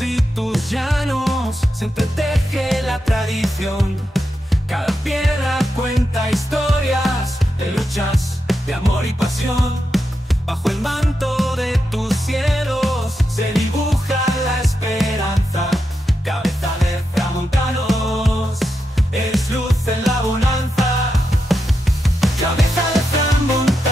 y tus llanos se entreteje la tradición. Cada piedra cuenta historia.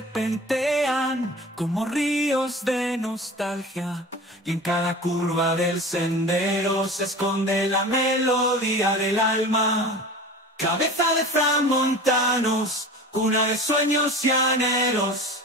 Serpentean como ríos de nostalgia. Y en cada curva del sendero se esconde la melodía del alma. Cabeza de framontanos, cuna de sueños y anhelos.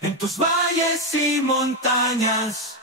En tus valles y montañas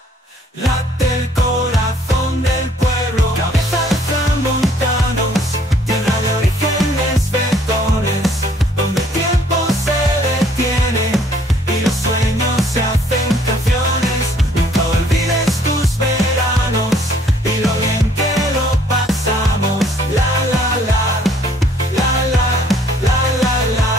late el corazón del pueblo.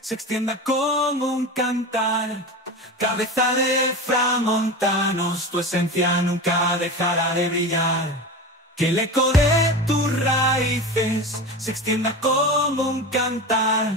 Se extienda como un cantar. Cabeza de framontanos, tu esencia nunca dejará de brillar. Que el eco de tus raíces se extienda como un cantar.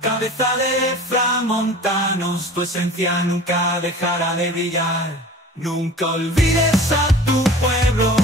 Cabeza de framontanos, tu esencia nunca dejará de brillar. Nunca olvides a tu pueblo,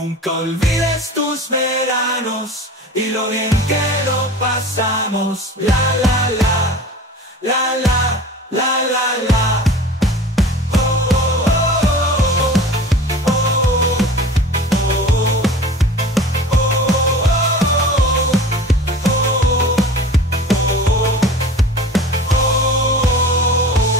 Nunca olvides tus veranos y lo bien que lo pasamos. La la la, la la, la la la.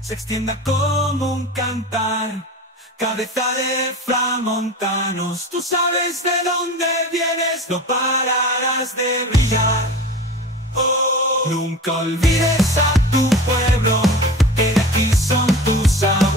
se extienda como un cantar. Cabeza de framontanos, tú sabes de dónde vienes, no pararás de brillar. Oh, nunca olvides a tu pueblo, que de aquí son tus amores.